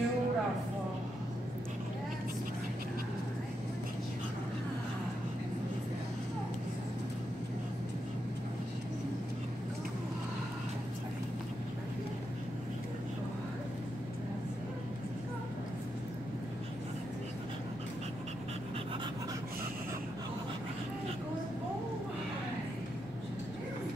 you.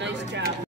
Nice job.